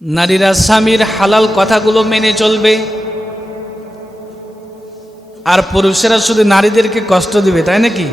নারীরা স্বামীর হালাল কথাগুলো মেনে চলবে। আর পুরুষেরা শুধু নারীদেরকে কষ্ট দিবে, তাই নাকি?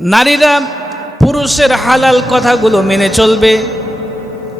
নারীরা পুরুষের হালাল কথাগুলো মেনে চলবে।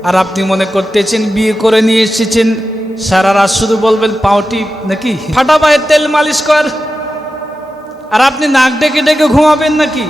আর আপনি মনে করতেছেন, বিয়ে করে নিয়ে এসেছেন, সারা রাত শুধু বলবেন, পাউটি নাকি? ফাটা পায়ের তেল মালিশ কর। আর আপনি নাক ডেকে ডেকে ঘুমাবেন নাকি?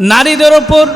নারীদের ওপর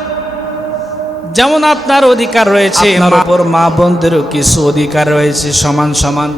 যেমন আপনার অধিকার রয়েছে আপনার ওপর মা বোনদেরও কিছু অধিকার রয়েছে সমান সমান।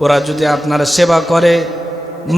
ওরা যদি আপনার সেবা করে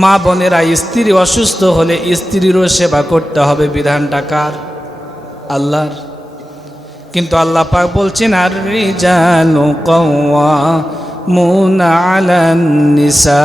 মা বোনেরা স্ত্রী অসুস্থ হলে স্ত্রীরও সেবা করতে হবে বিধানটা কার? আল্লাহর। কিন্তু আল্লাহ পাক বলছেন আর রিজালু কওয়ামুনা আলান নিসা।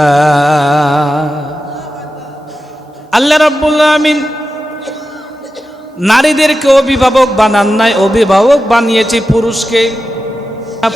আল্লাহ রাব্বুল আমিন নারীদেরকে অভিভাবক বানান নাই, অভিভাবক বানিয়েছে পুরুষকে।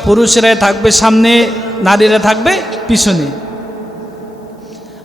পুরুষরাই থাকবে সামনে, নারীরা থাকবে পিছনে।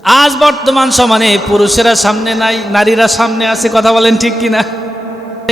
আজ বর্তমান সমানে পুরুষেরা সামনে নাই, নারীরা সামনে আছে, কথা বলেন ঠিক কিনা?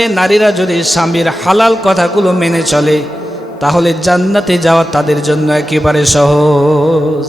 নারীরা যদি স্বামীর হালাল কথাগুলো মেনে চলে, তাহলে জান্নাতে যাওয়া তাদের জন্য একেবারে সহজ।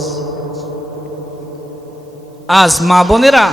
আজ মা বোনেরা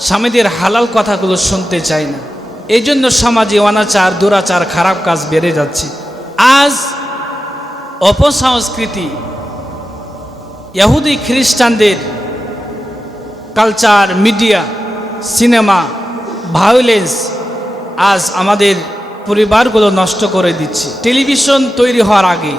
স্বামীদের হালাল কথাগুলো শুনতে চায় না। এই জন্য সমাজে অনাচার, দুরাচার, খারাপ কাজ বেড়ে যাচ্ছে। আজ অপসংস্কৃতি, ইহুদি খ্রিস্টানদের কালচার, মিডিয়া, সিনেমা, ভায়োলেন্স আজ আমাদের পরিবারগুলো নষ্ট করে দিচ্ছে। টেলিভিশন তৈরি হওয়ার আগে,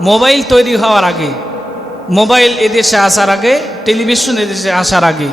মোবাইল তৈরি হওয়ার আগে, মোবাইল এদেশে আসার আগে, টেলিভিশন এদেশে আসার আগে,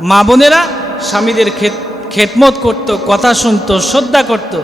মা বোনেরা স্বামীদের ক্ষেত খেতমত করত কথা শুনতো শ্রদ্ধা করত।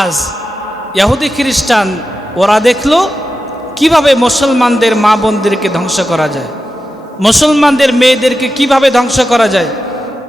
আজ ইহুদি খ্রিস্টান ওরা দেখল কীভাবে মুসলমানদের মা বোনদেরকে ধ্বংস করা যায়। মুসলমানদের মেয়েদেরকে কীভাবে ধ্বংস করা যায়?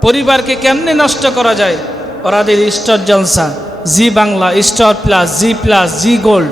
পরিবারকে কেমনে নষ্ট করা যায়? ওরাদের Star Jalsha Zee Bangla Star Plus Zee Plus Zee Gold.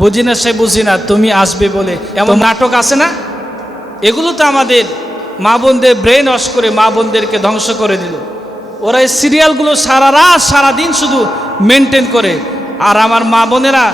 বুঝি না সে বুঝি না তুমি আসবে বলে এমন নাটক আছে না? এগুলো তো আমাদের মা বোনদের ব্রেন ওয়াশ করে মা বোনদেরকে ধ্বংস করে দিল। ওরা এই সিরিয়ালগুলো সারা রাত সারাদিন শুধু মেনটেন করে। আর আমার মা বোনেরা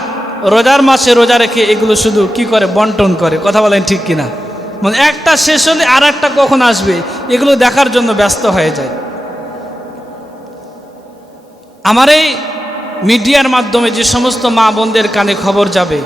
রোজার মাসে রোজা রেখে এগুলো শুধু কি করে? বন্টন করে। কথা বলেন ঠিক কিনা? মানে একটা শেষ হলে আর একটা কখন আসবে? এগুলো দেখার জন্য ব্যস্ত হয়ে যায়। আমার এই মিডিয়ার মাধ্যমে যে সমস্ত মা বোনদের কানে খবর যাবে,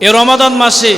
এ রমাদান মাসে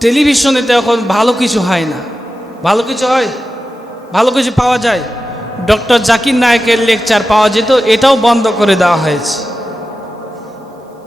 টেলিভিশনেতে এখন ভালো কিছু হয় না। ভালো কিছু হয়? ভালো কিছু পাওয়া যায়? ডক্টর জাকির নায়কের লেকচার পাওয়া যেত, এটাও বন্ধ করে দেওয়া হয়েছে।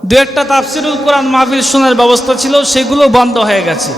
দু একটা তাফসিরুল কোরআন মাহফিল শোনার ব্যবস্থা ছিল, সেগুলো বন্ধ হয়ে গেছে।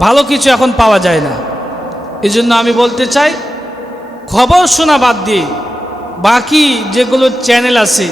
ভালো কিছু এখন পাওয়া যায় না। এই জন্য আমি বলতে চাই, খবর শোনা বাদ দিয়ে বাকি যেগুলো চ্যানেল আছে,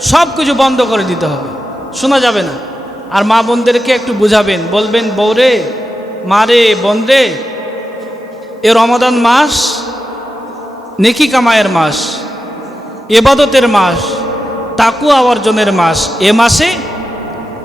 সব কিছু বন্ধ করে দিতে হবে। শোনা যাবে না। আর মা বোনদেরকে একটু বুঝাবেন, বলবেন বৌরে মা রে, বোন রে এ রমাদান মাস, নেকি কামায়ের মাস, এবাদতের মাস তাকু অর্জনের মাস। এ মাসে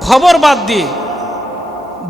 খবর বাদ দিয়ে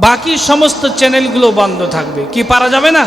বাকি সমস্ত চ্যানেলগুলো বন্ধ থাকবে। কি পারা যাবে না?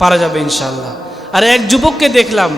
পারা যাবে ইনশাল্লাহ আর এক যুবককে দেখলাম,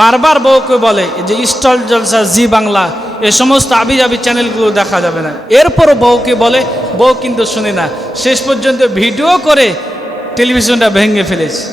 বারবার বউকে বলে যে, স্টল, জলসা, জি বাংলা, এ সমস্ত আবি যাবি চ্যানেলগুলো দেখা যাবে না। এরপরও বউকে বলে, বউ কিন্তু শুনে না। শেষ পর্যন্ত ভিডিও করে টেলিভিশনটা ভেঙে ফেলেছে।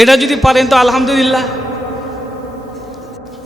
এটা যদি পারেন তো আলহামদুলিল্লাহ।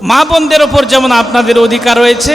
মা বোনদের ওপর যেমন আপনাদের অধিকার রয়েছে,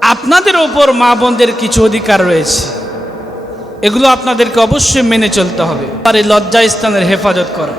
আপনাদের ওপর মা বোনদের কিছু অধিকার রয়েছে। এগুলো আপনাদেরকে অবশ্যই মেনে চলতে হবে। আর এই লজ্জা স্থানের হেফাজত করা।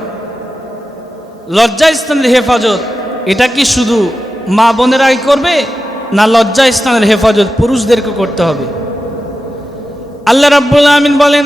লজ্জা স্থানের হেফাজত, এটা কি শুধু মা বোনেরাই করবে, না লজ্জা স্থানের হেফাজত পুরুষদেরকে করতে হবে? আল্লাহ রাব্বুল আমিন বলেন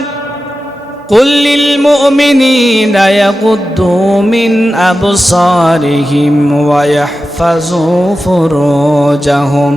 قل للمؤمنين يغضوا من أبصارهم ويحفظوا فروجهم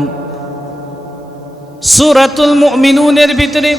সূরাতুল মুমিনুনের ভিতরে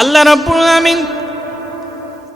আল্লাহ রাব্বুল আমিন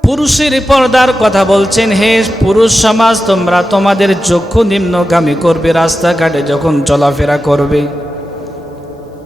পুরুষের পর্দার কথা বলছেন হে পুরুষ সমাজ তোমরা তোমাদের চক্ষু নিম্নগামী করবে রাস্তাঘাটে যখন চলাফেরা করবে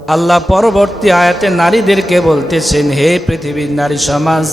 আল্লাহ পরবর্তী আয়াতে নারীদেরকে বলতেছেন, হে পৃথিবীর নারী সমাজ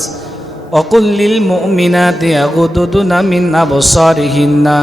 অকুল্লিল মিনাতে আগুদুদুনা মিন আবসারিহিন্না।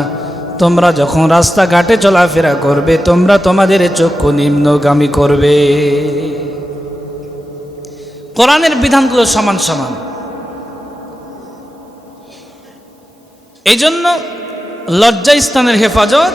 তোমরা যখন রাস্তাঘাটে চলাফেরা করবে, তোমরা তোমাদের চক্ষু নিম্নগামী করবে। কোরআনের বিধানগুলো সমান সমান। এই জন্য লজ্জা স্থানের হেফাজত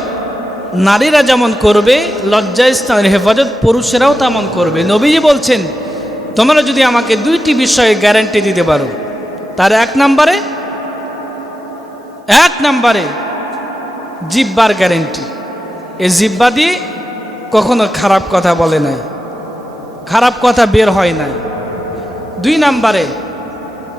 নারীরা যেমন করবে লজ্জা স্থানের হেফাজত পুরুষেরাও তেমন করবে। নবীজি বলছেন, তোমরা যদি আমাকে দুইটি বিষয়ে গ্যারান্টি দিতে পারো, তার এক নম্বরে এক নম্বরে জিব্বার গ্যারেন্টি এ জিব্বা দিয়ে কখনো খারাপ কথা বলে নাই, খারাপ কথা বের হয় নাই। দুই নম্বরে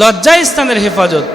লজ্জা স্থানের হেফাজত।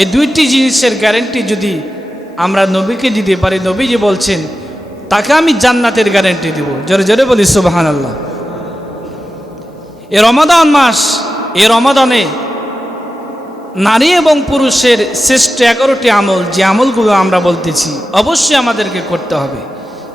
এই দুইটি জিনিসের গ্যারেন্টি যদি আমরা নবীকে দিতে পারি, নবীজি বলছেন, তাকে আমি জান্নাতের গ্যারেন্টি দিব। জোরে জোরে বলি সুবাহান আল্লাহ এ রমাদান মাস, এ রমাদানে নারী এবং পুরুষের শ্রেষ্ঠ এগারোটি আমল, যে আমলগুলো আমরা বলতেছি, অবশ্যই আমাদেরকে করতে হবে।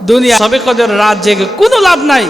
দুনিয়া সবে কদের, রাত জেগে কোনো লাভ নাই।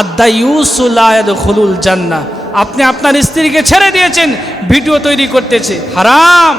আদা ইউসুলায়দ খুলুল জান্না আপনি আপনার স্ত্রীকে ছেড়ে দিয়েছেন, ভিডিও তৈরি করতেছে। হারাম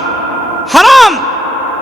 হারাম।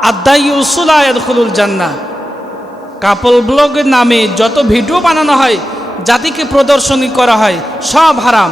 আদা ইউসুলায়দ খুলুল জান্না কাপল ব্লগের নামে যত ভিডিও বানানো হয়, জাতিকে প্রদর্শনী করা হয়, সব হারাম।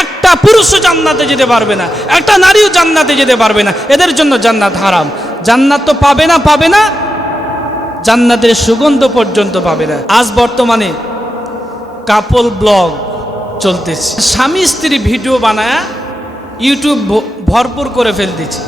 একটা পুরুষও জান্নাতে যেতে পারবে না, একটা নারীও জান্নাতে যেতে পারবে না, এদের জন্য জান্নাত হারাম। জান্নাত তো পাবে না পাবে না, জান্নাতের সুগন্ধ পর্যন্ত পাবে না। আজ বর্তমানে কাপল ব্লগ চলতেছে। স্বামী স্ত্রী ভিডিও বানায় ইউটিউব ভরপুর করে ফেলতেছে।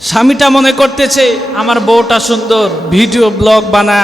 স্বামীটা মনে করতেছে, আমার বউটা সুন্দর, ভিডিও, ব্লগ বানা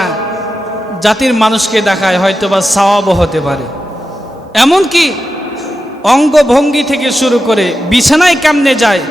জাতির মানুষকে দেখায় হয়তো বা সাওয়াবও হতে পারে। এমনকি অঙ্গভঙ্গি থেকে শুরু করে বিছানায় কামনে যায়,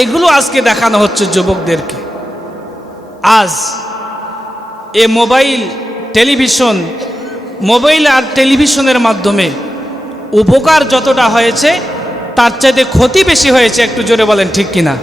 এগুলো আজকে দেখানো হচ্ছে যুবকদেরকে। আজ এ মোবাইল টেলিভিশন, মোবাইল আর টেলিভিশনের মাধ্যমে উপকার যতটা হয়েছে, তার চাইতে ক্ষতি বেশি হয়েছে, একটু জোরে বলেন ঠিক কিনা?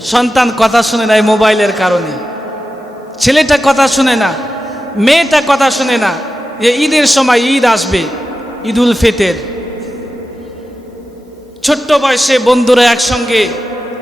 সন্তান কথা শুনে না এই মোবাইলের কারণে। ছেলেটা কথা শুনে না, মেয়েটা কথা শুনে না যে ঈদের সময় ঈদ আসবে, ঈদুল ফেতের। ছোট্ট বয়সে বন্ধুরা একসঙ্গে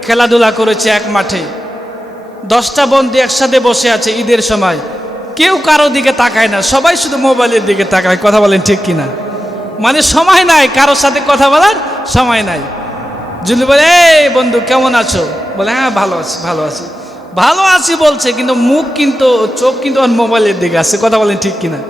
খেলাধুলা করেছে এক মাঠে। দশটা বন্ধু একসাথে বসে আছে ঈদের সময়। কেউ কারও দিকে তাকায় না, সবাই শুধু মোবাইলের দিকে তাকায়, কথা বলেন ঠিক কিনা? মানে সময় নাই, কারোর সাথে কথা বলার সময় নাই। যদি বলে, এই বন্ধু, কেমন আছো? বলে হ্যাঁ ভালো আছি ভালো আছি। ভালো আছি বলছে, কিন্তু মুখ কিন্তু, চোখ কিন্তু মোবাইলের দিকে আছে, কথা বলেন ঠিক কিনা?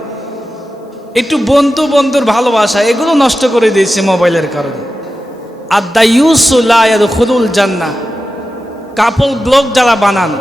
একটু বন্ধু বন্ধুর ভালোবাসা, এগুলো নষ্ট করে দিয়েছে মোবাইলের কারণে। আদা ইউসুল্লাহ খুদুল জান্না কাপল ব্লগ যারা বানান,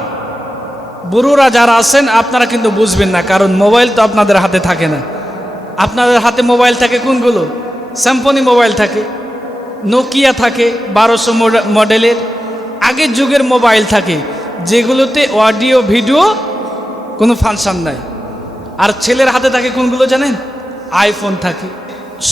বুড়োরা যারা আছেন, আপনারা কিন্তু বুঝবেন না, কারণ মোবাইল তো আপনাদের হাতে থাকে না। আপনাদের হাতে মোবাইল থাকে কোনগুলো? স্যাম্পনি মোবাইল থাকে নোকিয়া থাকে, বারোশো মডেলের। আগের যুগের মোবাইল থাকে, যেগুলোতে অডিও, ভিডিও কোনো ফাংশন নাই। আর ছেলের হাতে থাকে কোনগুলো জানেন? আইফোন থাকে।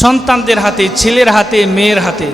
সন্তানদের হাতে, ছেলের হাতে, মেয়ের হাতে।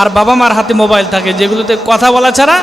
আর বাবা মার হাতে মোবাইল থাকে, যেগুলোতে কথা বলা ছাড়া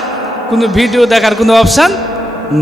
কোনো ভিডিও দেখার কোনো অপশান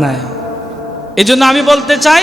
নাই। এজন্য আমি বলতে চাই,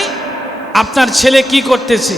আপনার ছেলে কি করতেছে?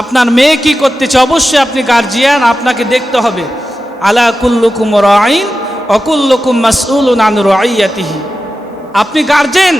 আপনার মেয়ে কি করতেছে? অবশ্যই আপনি গার্জিয়ান আপনাকে দেখতে হবে। আলা কুল্লুকুম রাইন অকুল্লুকুম মাসউল নানুর আইয়াতিহি আপনি গার্জেন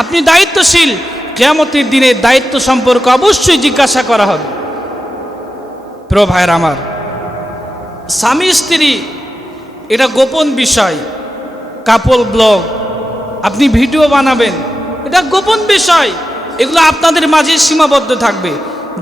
আপনি দায়িত্বশীল। কেয়ামতের দিনে দায়িত্ব সম্পর্কে অবশ্যই জিজ্ঞাসা করা হবে। প্র ভাইয়ের আমার, স্বামী স্ত্রী, এটা গোপন বিষয়। কাপল ব্লগ আপনি ভিডিও বানাবেন, এটা গোপন বিষয়। এগুলো আপনাদের মাঝে সীমাবদ্ধ থাকবে।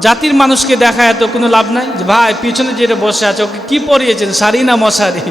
জাতির মানুষকে দেখা এত কোনো লাভ নাই ভাই, পিছনে যেটা বসে আছে, ওকে কী পরিয়েছেন? শাড়ি না মশারি?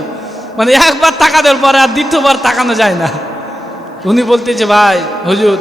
মানে একবার টাকা দেওয়ার পরে আর দ্বিতীয়বার তাকানো যায় না। উনি বলতেছে, ভাই, হুজুর,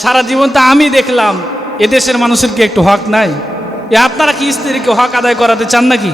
সারা জীবন তো আমি দেখলাম এদেশের মানুষের কি একটু হক নাই? এ আপনারা কি স্ত্রীকে হক আদায় করাতে চান নাকি?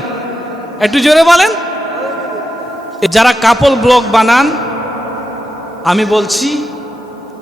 একটু জোরে বলেন। যারা কাপল ব্লগ বানান, আমি বলছি,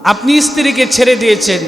আপনি স্ত্রীকে ছেড়ে দিয়েছেন।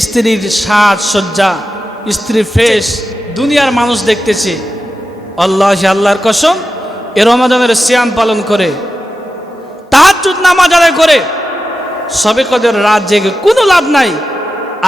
স্ত্রীর সাজ সজ্জা স্ত্রীর ফ্রেশ, দুনিয়ার মানুষ দেখতেছে। আল্লাহ আল্লাহর কসম এ রমাদানের সিয়াম পালন করে তাহাজুদ নামাজ আদায় করে, সবে কদের রাত জেগে কোনো লাভ নাই।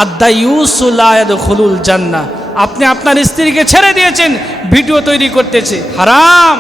আদা ইউসুলায়দ খুলুল জান্না আপনি আপনার স্ত্রীকে ছেড়ে দিয়েছেন, ভিডিও তৈরি করতেছে। হারাম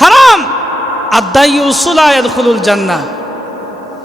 হারাম। আদা ইউসুলায়দ খুলুল জান্না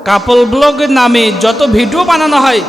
কাপল ব্লগের নামে যত ভিডিও বানানো হয়,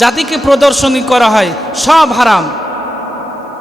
জাতিকে প্রদর্শনী করা হয়, সব হারাম।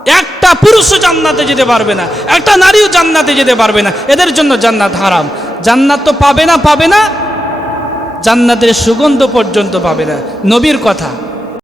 একটা পুরুষও জান্নাতে যেতে পারবে না, একটা নারীও জান্নাতে যেতে পারবে না, এদের জন্য জান্নাত হারাম। জান্নাত তো পাবে না পাবে না, জান্নাতের সুগন্ধ পর্যন্ত পাবে না। নবীর কথা।